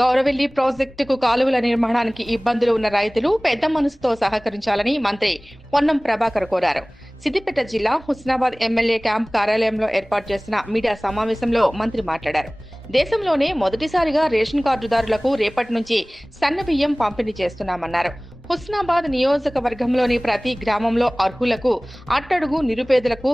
గౌరవెల్లి ప్రాజెక్టుకు కాలువల నిర్మాణానికి ఇబ్బందులు ఉన్న రైతులు పెద్ద మనసుతో సహకరించాలని మంత్రి పొన్నం ప్రభాకర్ కోరారు. సిద్దిపేట జిల్లా హుస్నాబాద్ ఎమ్మెల్యే క్యాంప్ కార్యాలయంలో ఏర్పాటు చేసిన మీడియా సమావేశంలో మంత్రి మాట్లాడారు. దేశంలోనే మొదటిసారిగా రేషన్ కార్డుదారులకు రేపటి నుంచి సన్న బియ్యం పంపిణీ చేస్తున్నామన్నారు. హుస్నాబాద్ నియోజకవర్గంలోని ప్రతి గ్రామంలో అర్హులకు అట్టడుగు నిరుపేదలకు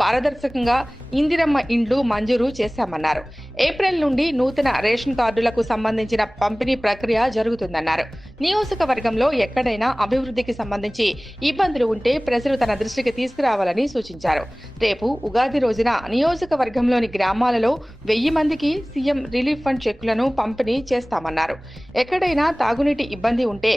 పారదర్శకంగా ఇందిరమ్మ ఇండ్లు మంజూరు చేశామన్నారు. ఏప్రిల్ నుండి నూతన రేషన్ కార్డులకు సంబంధించిన పంపిణీ ప్రక్రియ జరుగుతుందన్నారు. నియోజకవర్గంలో ఎక్కడైనా అభివృద్ధికి సంబంధించి ఇబ్బందులు ఉంటే ప్రజలు తన దృష్టికి తీసుకురావాలని సూచించారు. రేపు ఉగాది రోజున నియోజకవర్గంలోని గ్రామాలలో వెయ్యి మందికి సీఎం రిలీఫ్ ఫండ్ చెక్కులను పంపిణీ చేస్తామన్నారు. ఎక్కడైనా తాగునీటి ఇబ్బంది ఉంటే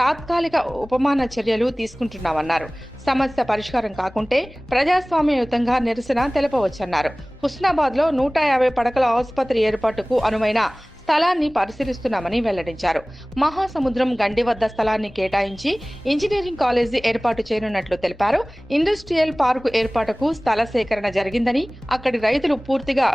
తాత్కాలిక ఉపమాన చర్యలు తీసుకుంటున్నామన్నారు. సమస్య పరిష్కారం కాకుంటే ప్రజాస్వామ్యయుతంగా నిరసన తెలపవచ్చన్నారు. హుస్నాబాద్లో నూట యాభై పడకల ఆసుపత్రి ఏర్పాటుకు అనువైన స్థలాన్ని పరిశీలిస్తున్నామని వెల్లడించారు. మహాసముద్రం గండి వద్ద స్థలాన్ని కేటాయించి ఇంజనీరింగ్ కాలేజీ ఏర్పాటు చేయనున్నట్లు తెలిపారు. ఇండస్ట్రియల్ పార్కు ఏర్పాటుకు స్థల సేకరణ జరిగిందని అక్కడి రైతులు పూర్తిగా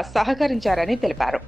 సహకరించారని తెలిపారు.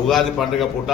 ఉగాది పండుగ పూట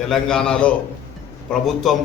తెలంగాణలో ప్రభుత్వం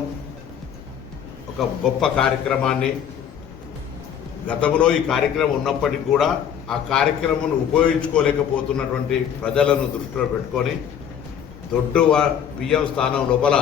ఒక గొప్ప కార్యక్రమాన్ని గతంలో ఈ కార్యక్రమం ఉన్నప్పటికీ కూడా ఆ కార్యక్రమం ఉపయోగించుకోలేకపోతున్నటువంటి ప్రజలను దృష్టిలో పెట్టుకొని దొడ్డు వా- బియ్యం స్థానం లోపల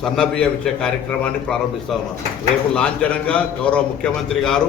సన్న బియ్యం ఇచ్చే కార్యక్రమాన్ని ప్రారంభిస్తా ఉన్నాం రేపు లాంఛనంగా గౌరవ ముఖ్యమంత్రి గారు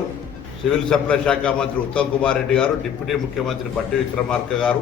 సివిల్ సప్లై శాఖ మంత్రి ఉత్తమ్ కుమార్ రెడ్డి గారు డిప్యూటీ ముఖ్యమంత్రి బట్టి విక్రమార్క గారు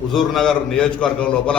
హుజూర్ నగర్ నియోజకవర్గం లోపల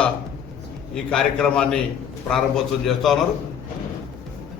ఈ కార్యక్రమాన్ని ప్రారంభోత్సవం చేస్తా ఉన్నారు.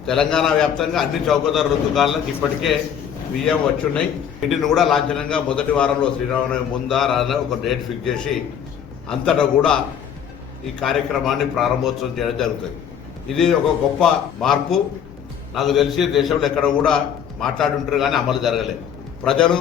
తెలంగాణ వ్యాప్తంగా అన్ని చౌకధర దుకాణాలకు ఇప్పటికే బియ్యం వచ్చున్నాయి. వీటిని కూడా లాంఛనంగా మొదటి వారంలో శ్రీరామనవమి ముందా రాదా ఒక డేట్ ఫిక్స్ చేసి అంతటా కూడా ఈ కార్యక్రమాన్ని ప్రారంభోత్సవం చేయడం జరుగుతుంది. ఇది ఒక గొప్ప మార్పు. నాకు తెలిసి దేశంలో ఎక్కడ కూడా మాట్లాడుంటారు కానీ అమలు జరగలేదు. ప్రజలు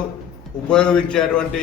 ఉపయోగించేటువంటి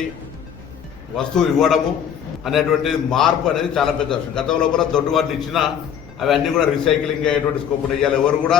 వస్తువు ఇవ్వడము అనేటువంటి మార్పు అనేది చాలా పెద్ద విషయం. గతంలో కూడా దొడ్డు వాటిని ఇచ్చినా అవన్నీ కూడా రీసైక్లింగ్ అయ్యేటువంటి స్కోప్ ఇవ్వాలి ఎవరు కూడా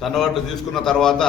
సన్నవాట్లు తీసుకున్న తర్వాత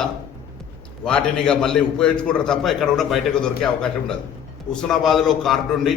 వాటిని మళ్ళీ ఉపయోగించుకుంటారు తప్ప ఎక్కడ కూడా బయటకు దొరికే అవకాశం ఉండదు. హుస్నాబాద్లో కార్డు ఉండి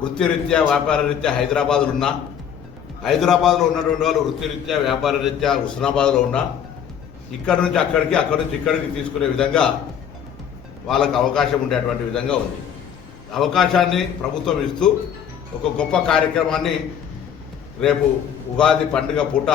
వృత్తిరీత్యా వ్యాపార రీత్యా హైదరాబాద్లో ఉన్నా హైదరాబాద్లో ఉన్నటువంటి వాళ్ళు వృత్తిరీత్యా వ్యాపార రీత్యా హుస్నాబాద్లో ఉన్నా ఇక్కడ నుంచి అక్కడికి అక్కడి నుంచి ఇక్కడికి తీసుకునే విధంగా వాళ్ళకు అవకాశం ఉండేటువంటి విధంగా ఉంది. అవకాశాన్ని ప్రభుత్వం ఇస్తూ ఒక గొప్ప కార్యక్రమాన్ని రేపు ఉగాది పండుగ పూట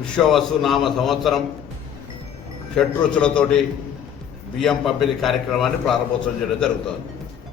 విశ్వవసు నామ సంవత్సరం షడ్రుచులతోటి బియ్యం పంపిణీ కార్యక్రమాన్ని ప్రారంభోత్సవం చేయడం జరుగుతుంది.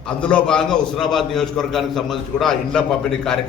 అందులో భాగంగా హుస్నాబాద్ నియోజకవర్గానికి సంబంధించి కూడా ఇండ్ల పంపిణీ కార్యక్రమం